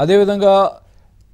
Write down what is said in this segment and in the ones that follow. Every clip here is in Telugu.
అదేవిధంగా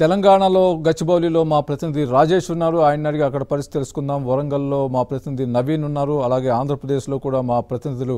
తెలంగాణలో గచ్చిబౌలిలో మా ప్రతినిధి రాజేష్ ఉన్నారు. ఆయన అడిగి అక్కడ పరిస్థితి తెలుసుకుందాం. వరంగల్లో మా ప్రతినిధి నవీన్ ఉన్నారు. అలాగే ఆంధ్రప్రదేశ్లో కూడా మా ప్రతినిధులు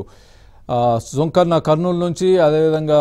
ఆ, జొంకన్న కర్నూలు నుంచి అదేవిధంగా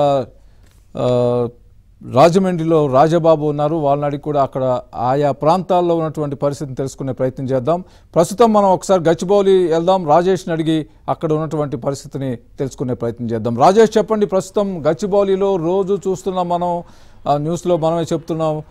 రాజమండ్రిలో రాజబాబు ఉన్నారు. వాళ్ళని అడిగి కూడా అక్కడ ఆయా ప్రాంతాల్లో ఉన్నటువంటి పరిస్థితిని తెలుసుకునే ప్రయత్నం చేద్దాం. ప్రస్తుతం మనం ఒకసారి గచ్చిబౌలి వెళ్దాం. రాజేష్ని అడిగి అక్కడ ఉన్నటువంటి పరిస్థితిని తెలుసుకునే ప్రయత్నం చేద్దాం. రాజేష్ చెప్పండి. ప్రస్తుతం గచ్చిబౌలిలో రోజు చూస్తున్నాం మనం. ఆ, న్యూస్లో మనమే చెప్తున్నాం.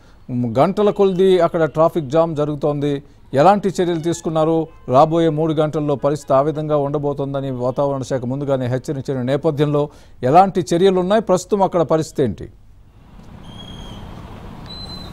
గంటల కొలిది అక్కడ ట్రాఫిక్ జామ్ జరుగుతోంది. ఎలాంటి చర్యలు తీసుకున్నారు? రాబోయే మూడు గంటల్లో పరిస్థితి ఆ విధంగా ఉండబోతోందని వాతావరణ శాఖ ముందుగానే హెచ్చరించిన నేపథ్యంలో ఎలాంటి చర్యలు ఉన్నాయి ప్రస్తుతం అక్కడ పరిస్థితి ఏంటి?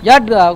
Yeah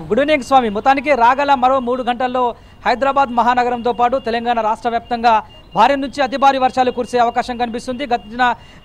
good evening Swami. మొత్తానికి రాగల మరో మూడు గంటల్లో హైదరాబాద్ మహానగరంతో పాటు తెలంగాణ రాష్ట్ర వ్యాప్తంగా భారీ నుంచి అతి భారీ వర్షాలు కురిసే అవకాశం కనిపిస్తుంది. గతించిన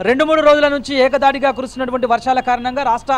రెండు మూడు రోజుల నుంచి ఏకదాడిగా కురుస్తున్నటువంటి వర్షాల కారణంగా రాష్ట్ర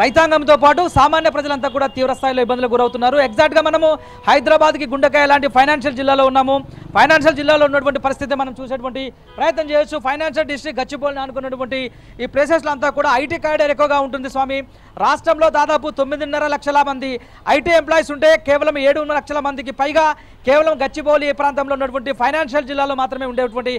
రైతాంగంతో పాటు సామాన్య ప్రజలంతా కూడా తీవ్ర స్థాయిలో ఇబ్బందులకు గురవుతున్నారు. ఎగ్జాక్ట్గా మనము హైదరాబాద్కి గుండెకాయ లాంటి ఫైనాన్షియల్ జిల్లాలో ఉన్నాము. ఫైనాన్షియల్ జిల్లాలో ఉన్నటువంటి పరిస్థితి మనం చూసేటువంటి ప్రయత్నం చేయొచ్చు. ఫైనాన్షియల్ డిస్ట్రిక్ట్ గచ్చిపోలిని అనుకున్నటువంటి ఈ ప్లేసెస్లో అంతా కూడా ఐటీ కారిడార్ ఎక్కువగా ఉంటుంది స్వామి. రాష్ట్రంలో దాదాపు తొమ్మిదిన్నర లక్షల మంది ఐటీ ఎంప్లాయీస్ ఉంటే కేవలం ఏడు లక్షల మందికి పైగా కేవలం గచ్చిబౌలి ప్రాంతంలో ఉన్నటువంటి ఫైనాన్షియల్ జిల్లాలో మాత్రమే ఉండేటువంటి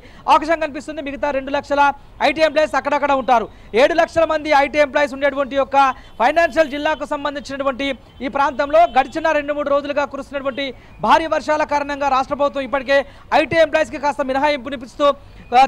అవకాశం కనిపిస్తుంది. మిగతా రెండు లక్షల ఐటీ ఎంప్లాయీస్ అక్కడక్కడ ఉంటారు. ఏడు లక్షల మంది ఐటీ ఎంప్లాయీస్ ఉండేటువంటి యొక్క ఫైనాన్షియల్ జిల్లాకు సంబంధించినటువంటి ఈ ప్రాంతంలో గడిచిన రెండు మూడు రోజులుగా కురుస్తున్నటువంటి భారీ వర్షాల కారణంగా రాష్ట్ర ప్రభుత్వం ఇప్పటికే ఐటీ ఎంప్లాయీస్కి కాస్త మినహాయింపునిపిస్తూ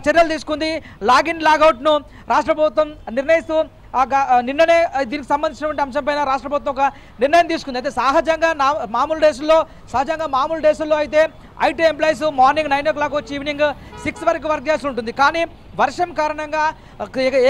చర్యలు తీసుకుంది. లాగిన్ లాగౌట్ను రాష్ట్ర ప్రభుత్వం నిర్ణయిస్తూ ఆ గ- నిన్ననే దీనికి సంబంధించినటువంటి అంశంపైన రాష్ట్ర ప్రభుత్వం ఒక నిర్ణయం తీసుకుంది. అయితే సహజంగా నా మామూలు డేస్లో సహజంగా మామూలు డేస్లో అయితే IT employees morning nine o'clock వచ్చి ఈవినింగ్ సిక్స్ వరకు వర్క్ చేసి ఉంటుంది. కానీ వర్షం కారణంగా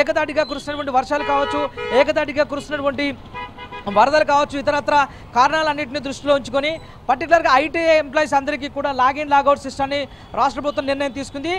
ఏకదాటిగా కురుస్తున్నటువంటి వర్షాలు కావచ్చు ఏకదాటిగా కురుస్తున్నటువంటి వరదలు కావచ్చు ఇతరత్ర కారణాలన్నింటినీ దృష్టిలో ఉంచుకొని పర్టికులర్గా ఐటీ ఎంప్లాయీస్ అందరికీ కూడా లాగిన్ లాగౌట్ సిస్టమ్ని రాష్ట్ర ప్రభుత్వం నిర్ణయం తీసుకుంది.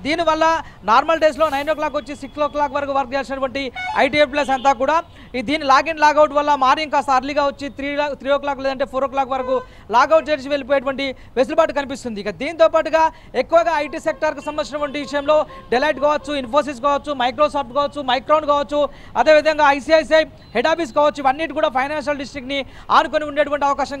దీనివల్ల నార్మల్ డేస్లో నైన్ ఓ క్లాక్ వచ్చి సిక్స్ ఓ క్లాక్ వరకు వర్క్ చేసినటువంటి ఐటీ ఎంప్లాయీస్ అంతా కూడా ఈ దీని లాగిన్ లాగౌట్ వల్ల మార్నింగ్ కాస్త అర్లీగా వచ్చి త్రీ త్రీ ఓ క్లాక్ లేదంటే ఫోర్ ఓ క్లాక్ వరకు లాగౌట్ చేసి వెళ్ళిపోయేటువంటి వెసులుబాటు కనిపిస్తుంది. ఇక దీంతో పాటుగా ఎక్కువగా ఐటీ సెక్టార్కి సంబంధించినటువంటి విషయంలో డెలైట్ కావచ్చు ఇన్ఫోసిస్ కావచ్చు మైక్రోసాఫ్ట్ కావచ్చు మైక్రోన్ కావచ్చు అదేవిధంగా ఐసిఐసిఐ హెడ్ ఆఫీస్ కావచ్చు ఇవన్నిటి కూడా ఫైనాన్షియల్ డిస్ట్రిక్ట్ని ఆనుకొని ఉండేటువంటి అవకాశం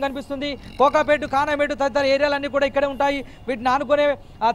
కనిపిస్తుంది. కోకాపేటు కానామేటు తదితర ఏరియాలన్నీ కూడా ఇక్కడే ఉంటాయి. వీటిని ఆనుకునే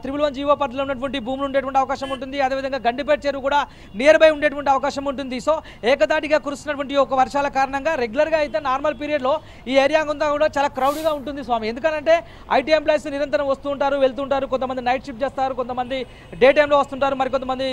త్రిబుల్ వన్ జీవో పరిధిలో ఉన్నటువంటి భూములు ఉండేటువంటి అవకాశం ఉంటుంది. అదేవిధంగా గండిపేట చెరువు కూడా నియర్ బై ఉండేటువంటి అవకాశం ఉంటుంది. సో ఏకదాటిగా కురుస్తున్నటువంటి ఒక వర్షాల కారణంగా రెగ్యులర్గా అయితే నార్మల్ పీరియడ్లో ఈ ఏరియా అంతా కూడా చాలా క్రౌడ్గా ఉంటుంది స్వామి. ఎందుకంటే ఐటీ ఎంప్లాయీస్ నిరంతరం వస్తూ ఉంటారు వెళ్తుంటారు కొంతమంది నైట్ షిఫ్ట్ చేస్తారు కొంతమంది డే టైంలో వస్తుంటారు. మరి కొంతమంది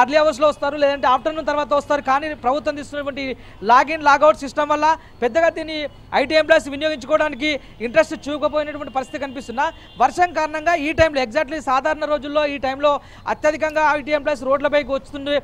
అర్లీ అవర్స్లో వస్తారు లేదంటే ఆఫ్టర్నూన్ తర్వాత వస్తారు. కానీ ప్రభుత్వం తీసుకున్నటువంటి లాగిన్ లాగౌట్ సిస్టమ్ వల్ల పెద్దగా దీన్ని ఐటీ ఎంప్లాయీస్ వినియోగించుకోవడానికి ఇంట్రెస్ట్ చూపకపోయినటువంటి పరిస్థితి కనిపిస్తున్నా. వర్షం కారణంగా ఈ టైంలో ఎగ్జాక్ట్లీ సాధారణ రోజుల్లో ఈ టైం టైంలో అత్యధికంగా ఐటీ ఎంప్లాయీస్ రోడ్లపైకి వస్తుండే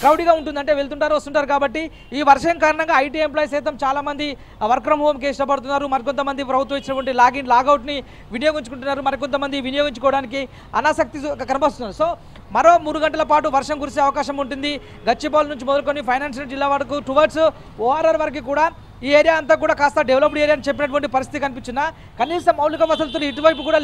క్రౌడీగా ఉంటుంది అంటే వెళ్తుంటారు వస్తుంటారు కాబట్టి ఈ వర్షం కారణంగా ఐటీ ఎంప్లాయీస్ సైతం చాలామంది వర్క్ ఫ్రమ్ హోమ్కి ఇష్టపడుతున్నారు. మరికొంతమంది ప్రభుత్వం ఇచ్చినటువంటి లాగిన్ లాగౌట్ని వినియోగించుకుంటున్నారు. మరికొంతమంది వినియోగించుకోవడానికి అనాసక్తి కనబరుస్తున్నారు సో మరో మూడు గంటల పాటు వర్షం కురిసే అవకాశం ఉంటుంది. గచ్చిబౌలి నుంచి మొదలుకొని ఫైనాన్షియల్ జిల్లా వరకు టువర్డ్స్ ఓఆర్ఆర్ వరకు కూడా ఈ ఏరియా అంతా కూడా కాస్త డెవలప్డ్ ఏరియా అని చెప్పినటువంటి పరిస్థితి కనిపించిన కనీసం మౌలిక వసతులు ఇటువైపు కూడా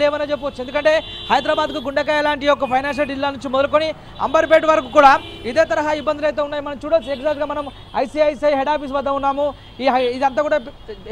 లేవని చెప్పవచ్చు ఎందుకంటే హైదరాబాద్కు గుండెకాయ లాంటి ఒక ఫైనాన్షియల్ జిల్లా నుంచి మొదలుకొని అంబర్పేట వరకు కూడా ఇదే తరహా ఇబ్బందులు అయితే ఉన్నాయి. మనం చూడొచ్చు ఎగ్జాక్ట్గా మనం ఐసీఐసీఐ హెడ్ ఆఫీస్ వద్ద ఉన్నాము. ఈ ఇదంతా కూడా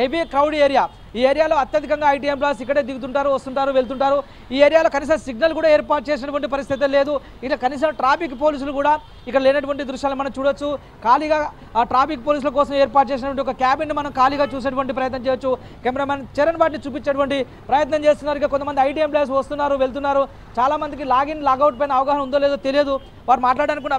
హెవీ క్రౌడ్ ఏరియా ఈ ఏరియాలో అత్యధికంగా ఐటీ ఎంప్లాయీస్ ఇక్కడే దిగుతుంటారు వస్తుంటారు వెళ్తుంటారు. ఈ ఏరియాలో కనీసం సిగ్నల్ కూడా ఏర్పాటు చేసినటువంటి పరిస్థితి లేదు. ఇక్కడ కనీసం ట్రాఫిక్ పోలీసులు కూడా ఇక్కడ లేనటువంటి దృశ్యాలు మనం చూడొచ్చు. ఖాళీగా ఆ ట్రాఫిక్ పోలీసుల కోసం ఏర్పాటు చేసినటువంటి ఒక క్యాబిన్ మనం ఖాళీగా చూసేటువంటి ప్రయత్నం చేయొచ్చు. కెమెరామెన్ చరణ్ వాటిని చూపించేటువంటి ప్రయత్నం చేస్తున్నారు. ఇక కొంతమంది ఐటీ ఎంప్లాయీస్ వస్తున్నారు వెళ్తున్నారు. చాలామందికి లాగిన్ లాగౌట్ పైన అవగాహన ఉందో లేదో తెలియదు. వారు మాట్లాడడానికి కూడా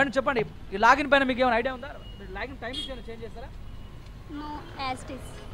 మేడం చెప్పండి. ఈ లాగిన్ పైన మీకు ఏమైనా ఐడియా ఉందా? లాగిన్ టైం చేంజ్ చేస్తారా?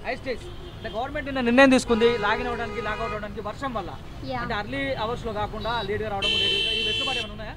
No, as it is. ఐ స్టేజ్ అంటే గవర్నమెంట్ నిన్న నిర్ణయం తీసుకుంది లాగిన్ అవ్వడానికి లాగౌట్ అవ్వడానికి వర్షం వల్ల. అంటే అర్లీ అవర్స్లో కాకుండా లేట్గా రావడం లేట్గా ఈ వెసులుబాటు ఏమైనా ఉన్నాయా?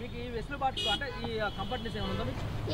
మీకు ఈ వెసులుబాటు అంటే ఈ ఏమైనా ఉందా మీకు.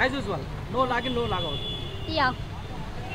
As usual no login no logout Yeah.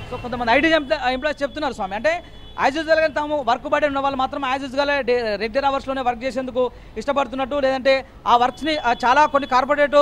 So కొంతమంది ఐటీ ఎంప్లాయీస్ చెప్తున్నారు స్వామి అంటే యాజ్ యూజువల్గా తాము వర్క్ పడి ఉన్న వాళ్ళు మాత్రం యాజ్ యూజువల్గా రెగ్యులర్ అవర్స్లోనే వర్క్ చేసేందుకు ఇష్టపడుతున్నట్టు లేదంటే ఆ వర్క్స్ని చాలా కొన్ని కార్పొరేట్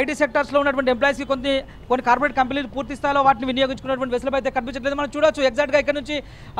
ఐటీ సెక్టర్స్లో ఉన్నటువంటి ఎంప్లాయీస్కి కొన్ని కొన్ని కార్పొరేట్ కంపెనీలు పూర్తి స్థాయిలో వాటిని వినియోగించుకున్నటువంటి వెసులుబాటు అయితే కనిపించట్లేదు. మనం చూడొచ్చు ఎగ్జాక్ట్గా ఇక్కడ నుంచి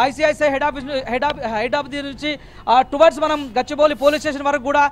ICICI head office head of head of the నుంచి టువర్డ్స్ మనం గచ్చిబౌలి పోలీస్ స్టేషన్ వరకు కూడా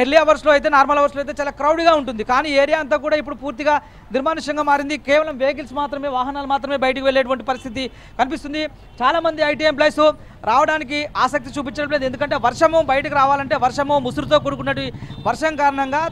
ఎర్లీ అవర్స్లో అయితే నార్మల్ అవర్స్లో అయితే చాలా క్రౌడ్గా ఉంటుంది. కానీ ఏరియా అంతా కూడా ఇప్పుడు పూర్తిగా నిర్మానుష్యంగా మారింది. కేవలం వెహికల్స్ మాత్రమే వాహనాలు మాత్రమే బయటకు వెళ్ళేటువంటి పరిస్థితి కనిపిస్తుంది. చాలామంది ఐటీ ఎంప్లాయీస్ xuống. రావడానికి ఆసక్తి చూపించడం లేదు. ఎందుకంటే వర్షము బయటకు రావాలంటే వర్షము ముసురుతో కూడుకున్నట్టు వర్షం కారణంగా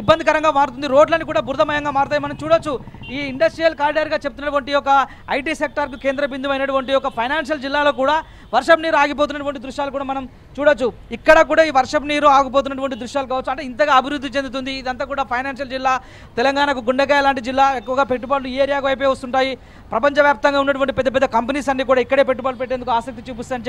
ఇబ్బందికరంగా మారుతుంది. రోడ్లన్నీ కూడా బురదమయంగా మారుతాయి. మనం చూడొచ్చు. ఈ ఇండస్ట్రియల్ కారిడార్గా చెప్తున్నటువంటి ఒక ఐటీ సెక్టార్కు కేంద్ర బిందువు అయినటువంటి ఒక ఫైనాన్షియల్ జిల్లాలో కూడా వర్షం నీరు ఆగిపోతున్నటువంటి దృశ్యాలు కూడా మనం చూడొచ్చు. ఇక్కడ కూడా ఈ వర్షం నీరు ఆగిపోతున్నటువంటి దృశ్యాలు కావచ్చు. అంటే ఇంతగా అభివృద్ధి చెందుతుంది. ఇదంతా కూడా ఫైనాన్షియల్ జిల్లా. తెలంగాణకు గుండెకాయ లాంటి జిల్లా. ఎక్కువగా పెట్టుబడులు ఈ వైపే వస్తుంటాయి. ప్రపంచవ్యాప్తంగా ఉన్నటువంటి పెద్ద పెద్ద కంపెనీస్ అన్ని కూడా ఇక్కడే పెట్టుబడులు పెట్టేందుకు ఆసక్తి చూపిస్తాయని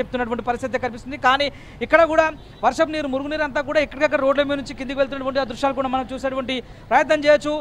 చెప్తున్నటువంటి పరిస్థితి కనిపిస్తుంది. కానీ ఇక్కడ కూడా వర్షం నీరు మురుగునీరు అంతా కూడా ఎక్కడికక్కడ రోడ్ల మీద నుంచి కిందికి వెళ్తున్నటువంటి ఆ దృశ్యాలు కూడా మనం చూసేటువంటి ప్రయత్నం చేయొచ్చు.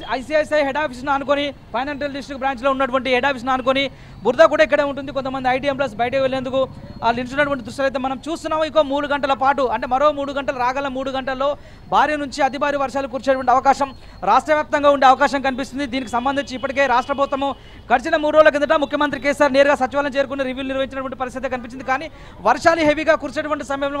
ఐసిఐసిఐ హెడ్ ఆఫీస్ను అనుకొని ఫైనాన్షియల్ డిస్ట్రిక్ట్ బ్రాంచ్లో ఉన్నటువంటి హెడ్ ఆఫీస్ను అనుకొని బురద కూడా ఇక్కడే ఉంటుంది. కొంతమంది ఐటీ ఎంప్లాయీస్ బయటకు వెళ్ళేందుకు వాళ్ళు నిలిచినటువంటి దృశ్యాలు అయితే మనం చూస్తున్నాము ఇంకో మూడు గంటల పాటు అంటే మరో మూడు గంటలు రాగల మూడు గంటల్లో భారీ నుంచి అతి భారీ వర్షాలు కురిచేటువంటి అవకాశం రాష్ట్ర వ్యాప్తంగా ఉండే అవకాశం కనిపిస్తుంది. దీనికి సంబంధించి ఇప్పటికే రాష్ట్ర ప్రభుత్వము గడిచిన మూడు రోజుల కిందట ముఖ్యమంత్రి కేసీఆర్ నేరుగా సచివాలయం చేరుకుని రివ్యూలు నిర్వహించినటువంటి పరిస్థితి కనిపించింది. కానీ వర్షాలు హెవీగా కురిచేటువంటి సమయంలో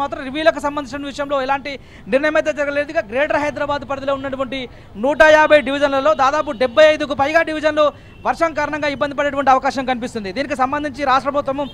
మాత్రం రివ్యూలకు సంబంధించిన విషయంలో ఎలాంటి నిర్ణయం అయితే జరగలేదు. గ్రేటర్ హైదరాబాద్ పరిధిలో ఉన్నటువంటి నూట యాభై డివిజన్లలో దాదాపు డెబ్బై ఐదుకు పైగా డివిజన్లు వర్షం కారణంగా ఇబ్బంది పడేటువంటి అవకాశం కనిపిస్తుంది. దీనికి సంబంధించి రాష్ట్ర ప్రభుత్వము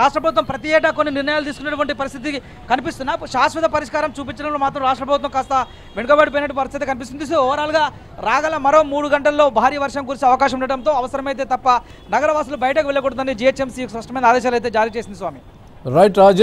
రాష్ట్ర ప్రభుత్వం ప్రతి ఏటా కొన్ని నిర్ణయాలు తీసుకునేటువంటి పరిస్థితి కనిపిస్తున్నా. శాశ్వత పరిష్కారం చూపించడంలో మాత్రం రాష్ట్ర ప్రభుత్వం కాస్త వెనుకబడిపోయినట్టు పరిస్థితి కనిపిస్తుంది. సో ఓవరాల్గా రాగల మరో మూడు గంటల్లో భారీ వర్షం కురిసే అవకాశం ఉండటంతో అవసరమైతే తప్ప నగరవాసులు బయటకు వెళ్ళకూడదని జీహెచ్ఎంసీ స్పష్టమైన ఆదేశాలు అయితే జారీ చేసింది స్వామి. రైట్ రాజు